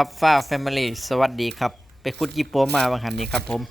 ซับฟ้าแฟมิลี่สวัสดีครับ ไปคุดกิโปมมาบางหันนี้ครับผม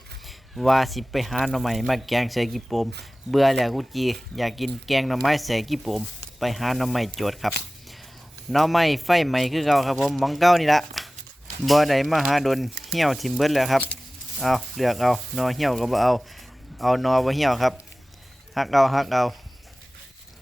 ว่าสิไปหาหน่อไม้มาแกงใส่กิโปม เบื่อแล้วกุจีอยากกินแกงหน่อไม้ใส่กิโปม ไปหาหน่อไม้โจทย์ครับหน่อไม้ไฟใหม่คือเก่าครับผมมองเก้านี่ละบ่ได้มาหาดนเหี่ยวทิมเบิดแล้วครับเอาเลือกเอานอเหี่ยวก็บ่เอาเอานอบ่เหี่ยวครับฮักเอาฮักเอา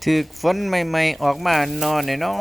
ถึกฝนใหม่ๆออกมานอนน้อ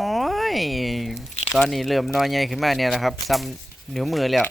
ยตอนนี้เริ่มนอนใหญ่ขึ้นมาเนี่ยแหละครับซ้ำเหนิ้วมือแล้ว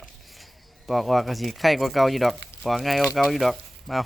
ปอกออกก็สิไข่กว่าเก่าอยู่ดอกปอกง่ายกว่าเก่าอยู่ดอกเอา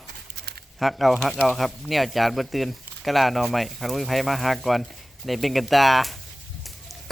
หักเอาหักเอาครับเนี่ยจาดบ่ตื่นกะลานอใหม่คันวิไผมาหาก่อนได้เป็นกันตา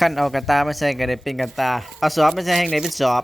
ขั้นเอากันตาไมาใส่ก็ได้เป็นกันตาเอาสอบไมาใส่แห่งไหนเป็นสอบ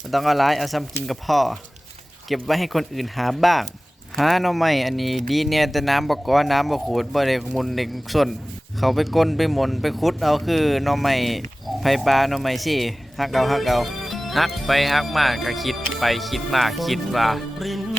มันต้องเอาหลายเอาซ้ำกินกับพ่อ เก็บไว้ให้คนอื่นหาบ้าง หาหน่อไม้อันนี้ดีเนี่ยแต่น้ำบ่ก้อน้ำบ่ขูดบ่ได้มุนเด็กส่วนเขาไปก้นไปหมนไปขุดเอาคือหน่อไม้ไผปลาหน่อไม้สิฮักเอาฮักเอาฮักไปฮักมาก็คิดไปคิดมากคิดว่า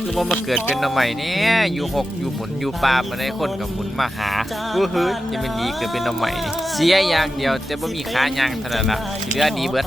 คือว่ามาเกิดเป็นหน่อไม้เนี่ยอยู่หกอยู่หมุนอยู่ปลามาได้คนกับหมุนมาหาอู้หือจะเป็นดีเกิดเป็นหน่อไม้นี่เสียอย่างเดียวแต่บ่มีขาย่างเท่านั้นละเหลือดีเบิด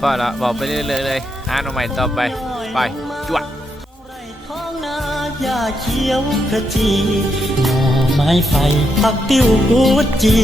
พอละบอกไปเรื่อยๆเลยหาหน่อไม้ต่อไปไปจวด องนาหญ้าเขียวขจีหน่อไม้ไผ่ผักติ้วกูจี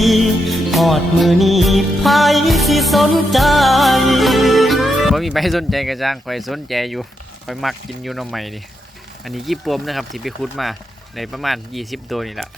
หอดมือนี้ไผสิสนใจบ่มีใครสนใจกระจ้างคอยสนใจอยู่คอยมักกินอยู่หน้องใหม่ดิอันนี้กี่ปมนะครับที่ไปคุดมาในประมาณ 20 ตัวนี่แหละ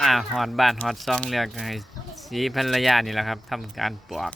อ่าหอดบ้านหอดซองเรียกให้สีภรรยานี่แหละครับทำการปลอก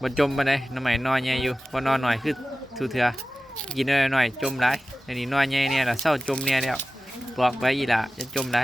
บนจมไปได้น้องใหม่นอนใหญ่อยู่พอนอนหน่อยคือทุเถือกินหน้อยหน่อยจมได้ อันนี้นอนใหญ่เนี่ยละเศร้าจมเนี่ยแล้วปลอกไปอีละจะจมได้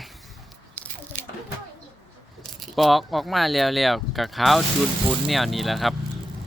ปอกออกมาแล้วๆกับขาวจูนพูนแนวนี่แหละครับ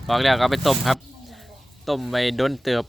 ปอกแล้วก็ไปต้มครับ ต้มไปโดนเติบ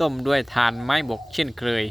ต้มด้วยทานไม้บกเช่นเคย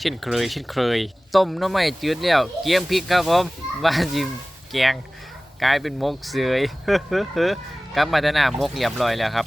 เช่นเคย เช่นเคย ต้มน้ำไม่จืดแล้วเกี๊ยมพริกครับผมว่าจิมแกงกลายเป็นมกเสยกลับมาด้านหน้ามกเรียบร้อยแล้วครับ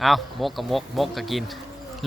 เอามกกับมกมกกับกิน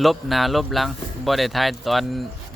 ลบนาลบลังบ่ได้ทายตอน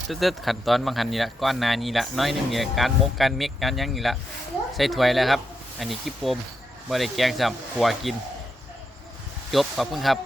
ตึ๊ดๆขั้นตอนบางขันนี่ละก้อนนานี่ละน้อยนึงนี่ละการมกการเมกการยังนี่ละใส่ถ้วยแล้วครับ อันนี้กิ๊บโปมบ่ได้แกงซ้ำขัวกิน จบขอบคุณครับ